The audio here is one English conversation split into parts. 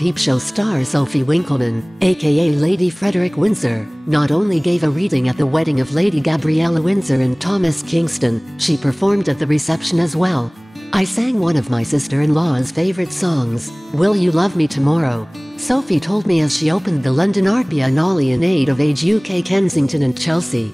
Peep Show star Sophie Winkleman, aka Lady Frederick Windsor, not only gave a reading at the wedding of Lady Gabriella Windsor and Thomas Kingston, she performed at the reception as well. I sang one of my sister-in-law's favorite songs, Will You Love Me Tomorrow? Sophie told me as she opened the London Art Biennale in aid of Age UK Kensington and Chelsea.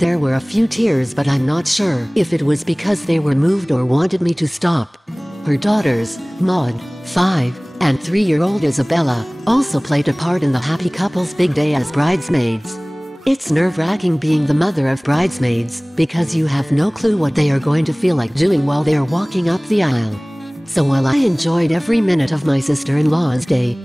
There were a few tears but I'm not sure if it was because they were moved or wanted me to stop. Her daughters, Maud, 5, and 3-year-old Isabella, also played a part in the happy couple's big day as bridesmaids. It's nerve-wracking being the mother of bridesmaids, because you have no clue what they are going to feel like doing while they are walking up the aisle. So while I enjoyed every minute of my sister-in-law's day,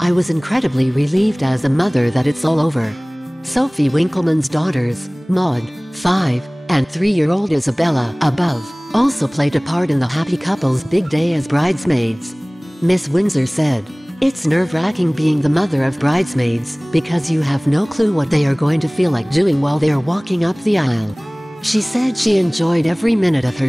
I was incredibly relieved as a mother that it's all over. Sophie Winkleman's daughters, Maud, 5, and 3-year-old Isabella, above, also played a part in the happy couple's big day as bridesmaids. Miss Windsor said, It's nerve-wracking being the mother of bridesmaids, because you have no clue what they are going to feel like doing while they are walking up the aisle. She said she enjoyed every minute of her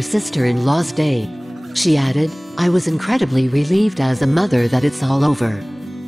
sister-in-law's day. She added, I was incredibly relieved as a mother that it's all over.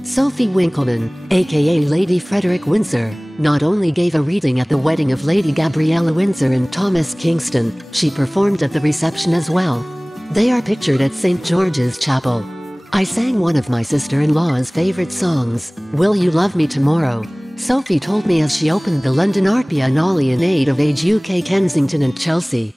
Sophie Winkleman, aka Lady Frederick Windsor, not only gave a reading at the wedding of Lady Gabriella Windsor and Thomas Kingston, she performed at the reception as well. They are pictured at St. George's Chapel. I sang one of my sister-in-law's favorite songs, Will You Love Me Tomorrow? Sophie told me as she opened the London Art Biennale in aid of Age UK Kensington and Chelsea.